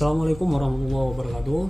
Assalamualaikum warahmatullahi wabarakatuh.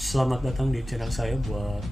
Selamat datang di channel saya buat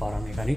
para mekanik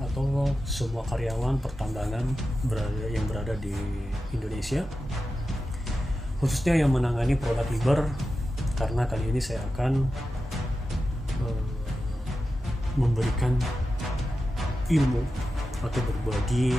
atau semua karyawan pertambangan berada yang berada di Indonesia. Khususnya yang menangani produk Iber karena kali ini saya akan eh, memberikan ilmu atau berbagi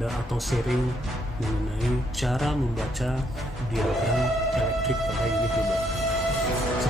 atau sharing mengenai cara membaca diagram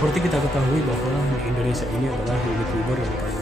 Seperti kita ketahui bahwa di Indonesia ini adalah unit Uber yang paling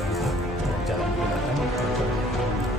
jarang digunakan untuk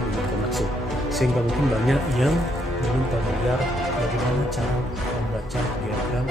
unit komersil. Sehingga mungkin banyak yang belum familiar bagaimana cara membaca diagram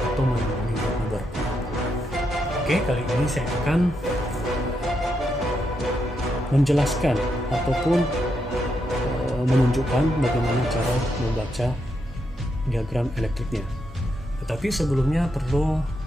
atau mengenai unit Uber. Oke, kali ini saya akan menjelaskan ataupun eh, menunjukkan bagaimana cara membaca diagram elektriknya. Tetapi sebelumnya perlu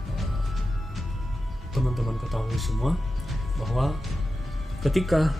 teman-teman ketahui semua bahwa ketika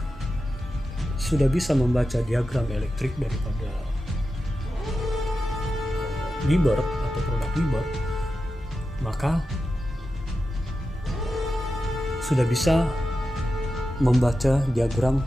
sudah bisa membaca diagram elektrik daripada eh, Liber atau produk Liber, maka sudah bisa membaca diagram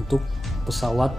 untuk pesawat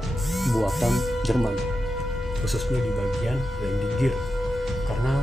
buatan Jerman khususnya di bagian landing gear karena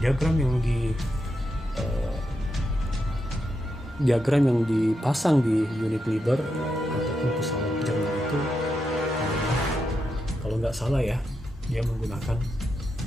diagram yang di eh, diagram yang dipasang di unit Liber ataupun pesawat Jerman itu kalau nggak salah ya dia menggunakan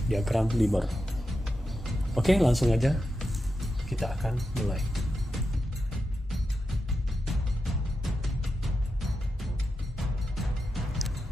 diagram Liber oke langsung aja kita akan mulai.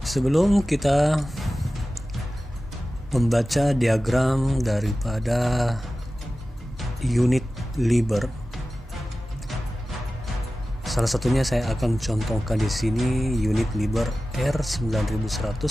Sebelum kita membaca diagram daripada unit Liber, salah satunya saya akan contohkan di sini unit Liber R9100.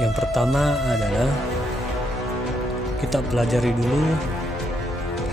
Yang pertama adalah kita pelajari dulu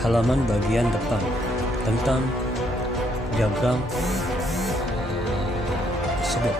halaman bagian depan tentang diagram tersebut.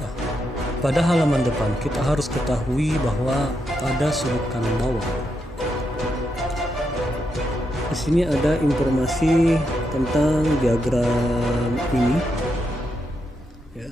Nah, pada halaman depan kita harus ketahui bahwa pada sudut kanan bawah di sini ada informasi tentang diagram ini. Ya.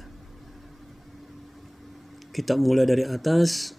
Kita mulai dari atas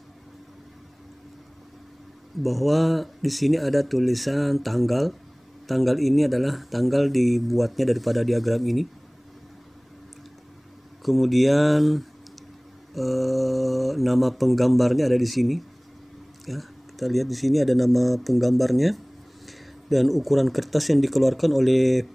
bahwa di sini ada tulisan tanggal. Tanggal ini adalah tanggal dibuatnya daripada diagram ini kemudian eh, nama penggambarnya ada di sini ya kita lihat di sini ada nama penggambarnya dan ukuran kertas yang dikeluarkan oleh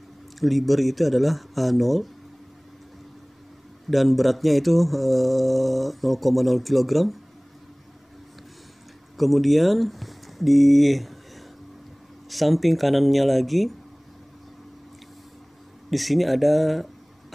Liber itu adalah A0 dan beratnya itu eh, 0,0 kg kemudian di samping kanannya lagi di sini ada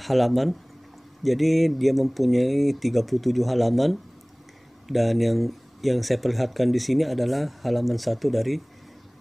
halaman. Jadi dia mempunyai 37 halaman. Dan yang yang saya perlihatkan di sini adalah halaman satu dari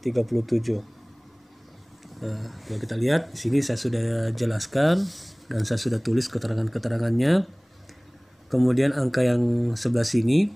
37. Nah, kalau kita lihat di sini saya sudah jelaskan dan saya sudah tulis keterangan-keterangannya. Kemudian angka yang sebelah sini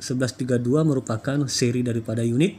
1132 merupakan seri daripada unit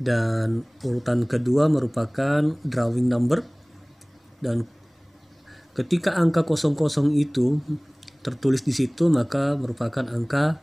dan urutan kedua merupakan drawing number dan ketika angka 00 itu tertulis di situ maka merupakan angka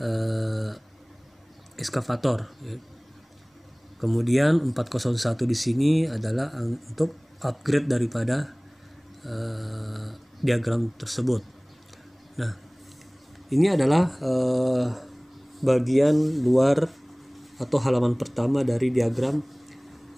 eh, eskavator. Kemudian 401 di sini adalah untuk upgrade daripada eh, diagram tersebut nah ini adalah eh, bagian luar atau halaman pertama dari diagram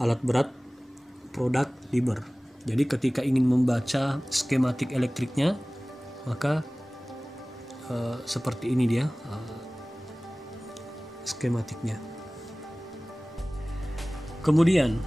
alat berat produk Liber jadi ketika ingin membaca skematik elektriknya, maka uh, seperti ini dia uh, skematiknya. Kemudian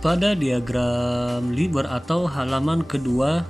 pada diagram Liber atau halaman kedua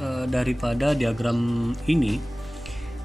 uh, daripada diagram ini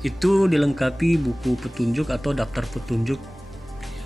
itu dilengkapi buku petunjuk atau daftar petunjuk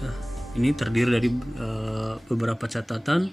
ya, ini terdiri dari uh, beberapa catatan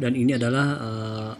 dan ini adalah uh,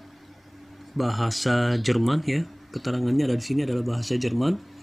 bahasa Jerman ya. Keterangannya ada di sini adalah bahasa Jerman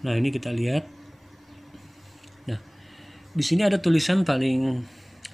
Nah, ini kita lihat. Di sini ada tulisan paling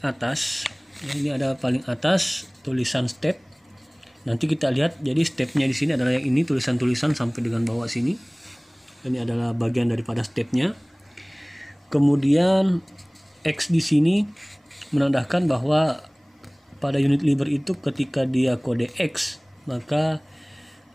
atas. Ya, ini ada paling atas tulisan step. Nanti kita lihat jadi stepnya di sini adalah yang ini tulisan-tulisan sampai dengan bawah sini. Ini adalah bagian daripada stepnya. Kemudian X di sini menandakan bahwa pada unit liber itu ketika dia kode X maka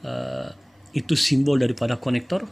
uh, itu simbol daripada konektor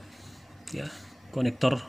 ya konektor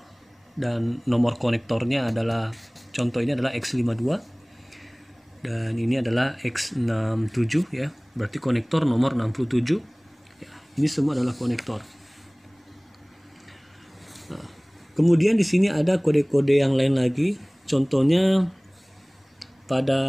dan nomor konektornya adalah contoh ini adalah X52 dan ini adalah X67 ya. Berarti konektor nomor 67 ya, ini semua adalah konektor. Nah, kemudian di sini ada kode-kode yang lain lagi. Contohnya pada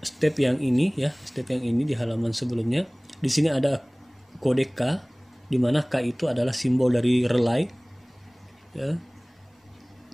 step yang ini ya step yang ini di halaman sebelumnya di sini ada kode K di mana K itu adalah simbol dari relay. Ya.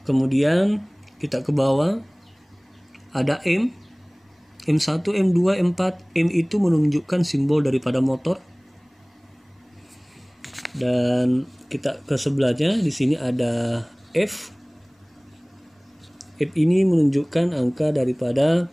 Kemudian kita ke bawah ada M, M1, M2, M4. M itu menunjukkan simbol daripada motor. Dan kita ke sebelahnya di sini ada F. F ini menunjukkan angka daripada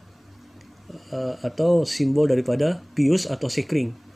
uh, atau simbol daripada pius atau sekring.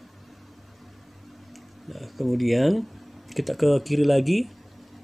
Nah, kemudian kita ke kiri lagi.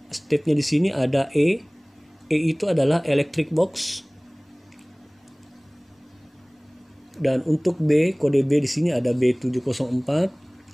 Stepnya di sini ada E. E itu adalah electric box. Dan untuk B, kode B di sini ada B704,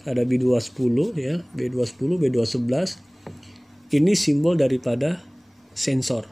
ada B210 ya, B210, B211. Ini simbol daripada sensor.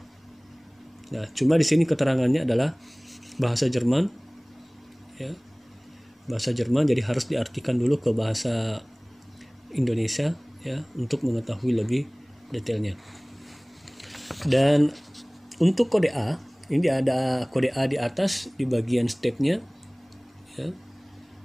Nah, cuma di sini keterangannya adalah bahasa Jerman ya. Bahasa Jerman jadi harus diartikan dulu ke bahasa Indonesia ya untuk mengetahui lebih detailnya. Dan untuk kode A, ini ada kode A di atas di bagian stepnya. Ya.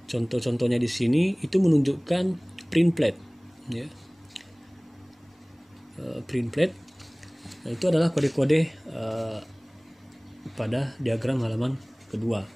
Contoh-contohnya di sini itu menunjukkan print plate. Ya. Uh, print plate. Nah, itu adalah kode-kode uh, pada diagram halaman kedua.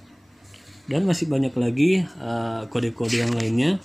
Dan masih banyak lagi uh, kode-kode uh, yang lainnya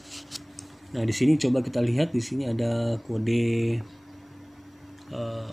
Nah, di sini coba kita lihat di sini ada kode uh,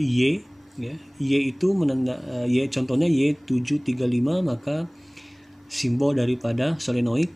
Y ya. Y itu menanda uh, Y contohnya Y735 maka simbol daripada solenoid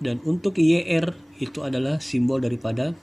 dan untuk YR itu adalah simbol daripada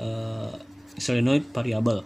uh, solenoid variabel.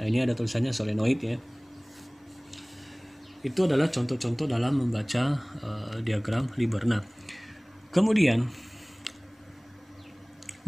Nah, ini ada tulisannya solenoid ya. Itu adalah contoh-contoh dalam membaca uh, diagram Liber. Nah, kemudian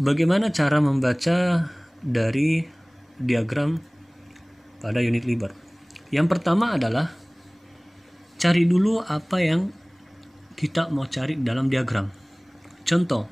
Bagaimana cara membaca dari diagram pada unit Liber? Yang pertama adalah cari dulu apa yang kita mau cari dalam diagram. Contoh,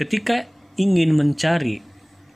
ketika ingin mencari,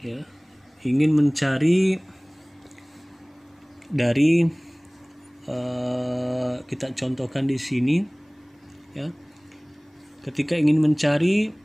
ya, ingin mencari dari uh, kita contohkan di sini, ya, ketika ingin mencari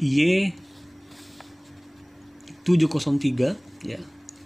Y 703 ya.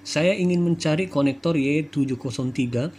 Saya ingin mencari konektor Y703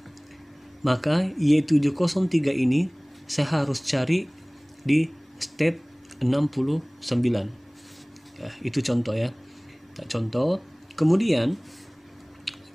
maka Y703 ini saya harus cari di step 69 ya, itu contoh ya. Contoh. Kemudian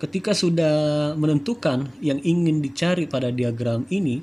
ketika sudah menentukan yang ingin dicari pada diagram ini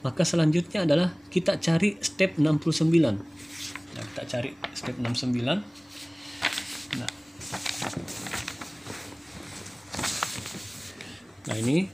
maka selanjutnya adalah kita cari step 69 Nah, kita cari step 69. Nah. Nah, ini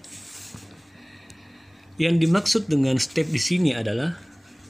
yang dimaksud dengan step di sini adalah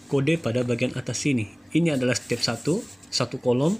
kode pada bagian atas sini. Ini adalah step 1, satu kolom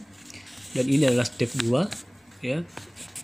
dan ini adalah step 2 ya.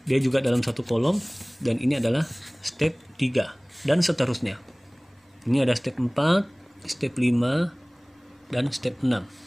Dia juga dalam satu kolom dan ini adalah step 3 dan seterusnya. Ini ada step 4, step 5 dan step 6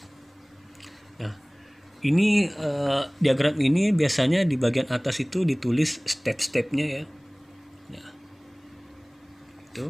ini uh, diagram ini biasanya di bagian atas itu ditulis step-stepnya ya. Nah, itu.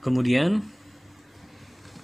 Kemudian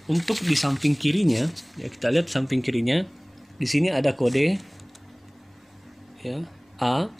untuk di samping kirinya, ya kita lihat samping kirinya, di sini ada kode ya A,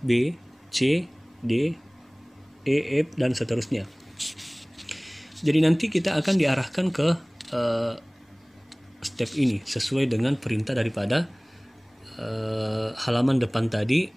B, C, D, E, F dan seterusnya. Jadi nanti kita akan diarahkan ke uh, step ini sesuai dengan perintah daripada uh, halaman depan tadi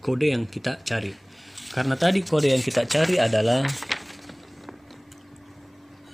kode yang kita cari. Karena tadi kode yang kita cari adalah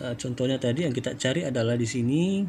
uh, contohnya tadi yang kita cari adalah di sini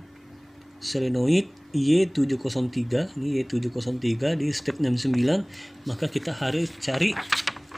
solenoid Y703 ini Y703 di step 69 maka kita harus cari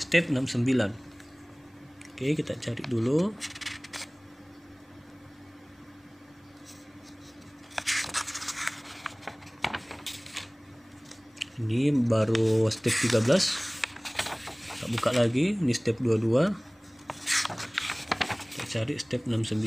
step 69 oke kita cari dulu ini baru step 13 kita buka lagi. Ini step 22 kita cari step 69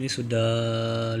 ini sudah 50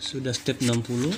sudah step 60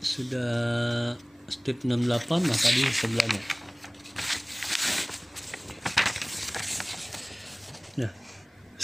sudah step 68 maka di sebelahnya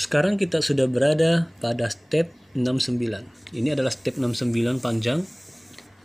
sekarang kita sudah berada pada step 69 ini adalah step 69 panjang.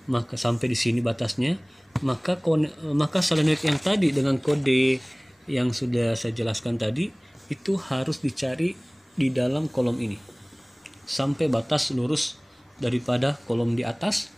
Maka sampai di sini batasnya. Maka maka solenoid yang tadi dengan kode yang sudah saya jelaskan tadi itu harus dicari di dalam kolom ini. Sampai batas lurus daripada kolom di atas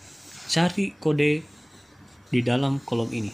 cari kode di dalam kolom ini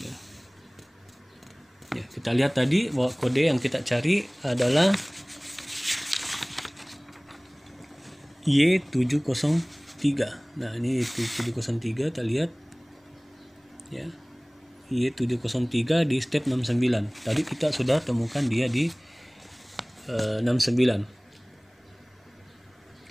ya. ya kita lihat tadi bahwa kode yang kita cari adalah Y703 nah ini Y703 kita lihat. Ya. Y703 di step 69 tadi kita sudah temukan dia di uh, 69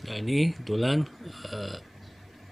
nah ini kebetulan uh,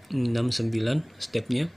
69 stepnya.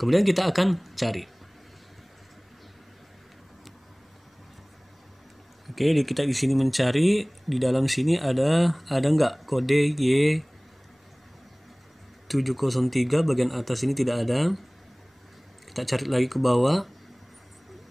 Kemudian kita akan cari oke kita di sini mencari di dalam sini ada ada nggak? Kode Y 703 bagian atas ini tidak ada. Kita cari lagi ke bawah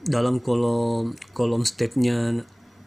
dalam kolom kolom stepnya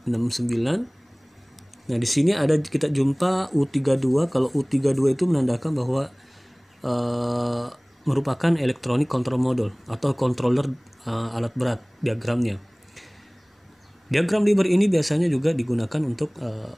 69 nah di sini ada kita jumpa U32 kalau U32 itu menandakan bahwa uh, merupakan electronic control module atau controller uh, alat berat diagramnya diagram Liber ini biasanya juga digunakan untuk eh,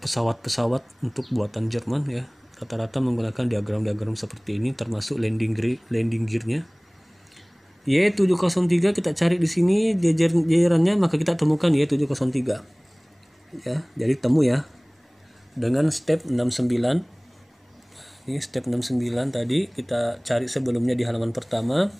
pesawat-pesawat uh, untuk buatan Jerman ya. Rata-rata menggunakan diagram-diagram seperti ini termasuk landing gear landing gearnya. Y703 kita cari di sini jajarannya maka kita temukan Y703 ya jadi temu ya. Dengan step 69 ini step 69 tadi kita cari sebelumnya di halaman pertama.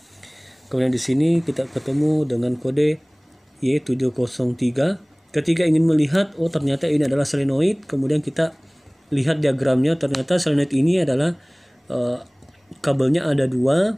Kemudian di sini kita ketemu dengan kode Y703 ketika ingin melihat oh ternyata ini adalah solenoid kemudian kita lihat diagramnya ternyata solenoid ini adalah uh, kabelnya ada dua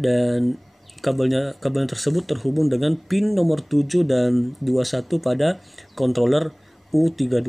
dan kabelnya kabel tersebut terhubung dengan pin nomor 7 dan 21 pada controller U32.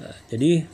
Nah, jadi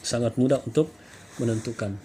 sangat mudah untuk menentukan.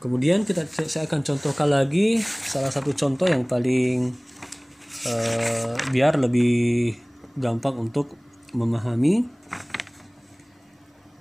Kemudian kita saya akan contohkan lagi salah satu contoh yang paling uh, biar lebih gampang untuk memahami.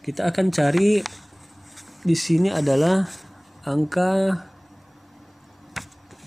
Kita akan cari di sini adalah angka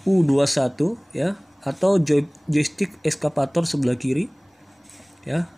U21 ya atau joy, joystick eskapator sebelah kiri ya.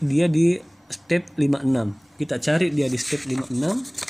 Dia di step 56. Kita cari dia di step 56.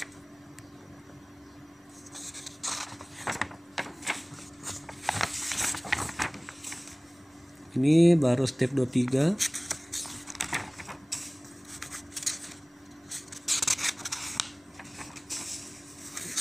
Ini baru step 23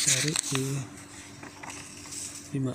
cari di 56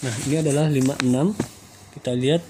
nah ini adalah 56 kita lihat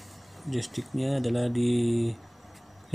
joysticknya adalah di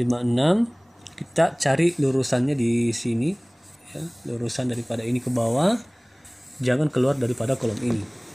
56 kita cari lurusannya di sini ya. Lurusan daripada ini ke bawah. Jangan keluar daripada kolom ini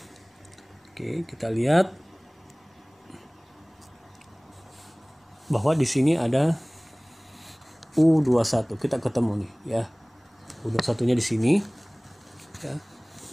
Oke, kita lihat bahwa di sini ada U21. Kita ketemu nih ya. U21-nya di sini. Ya.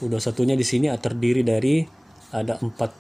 U21-nya di sini terdiri dari ada empat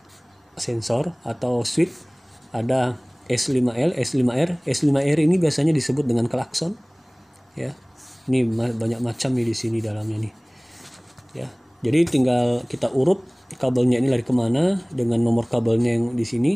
sensor atau switch, ada S5L, S5R. S5R ini biasanya disebut dengan klakson. Ya. Ini banyak macam nih di sini dalamnya nih. Ya. Jadi tinggal kita urut kabelnya ini lari ke mana dengan nomor kabelnya yang di sini.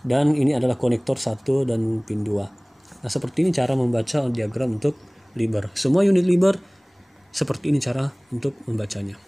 Dan ini adalah konektor 1 dan pin 2. Nah, seperti ini cara membaca diagram untuk liber. Semua unit liber seperti ini cara untuk membacanya.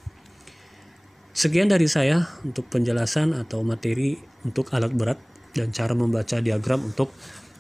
Sekian dari saya untuk penjelasan atau materi untuk alat berat dan cara membaca diagram untuk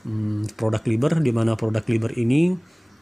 hmm, produk Liber di mana produk Liber ini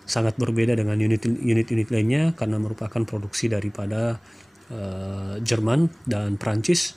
sangat berbeda dengan unit-unit lainnya karena merupakan produksi daripada uh, Jerman dan Prancis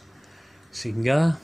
sehingga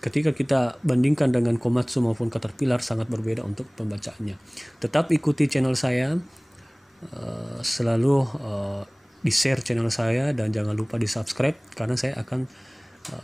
ketika kita bandingkan dengan Komatsu maupun Caterpillar sangat berbeda untuk pembacaannya. Tetap ikuti channel saya uh, selalu uh, di share channel saya dan jangan lupa di subscribe karena saya akan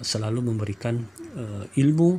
selalu memberikan ilmu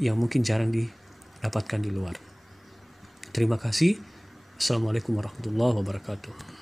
yang mungkin jarang didapatkan di luar. Terima kasih. Assalamualaikum warahmatullahi wabarakatuh.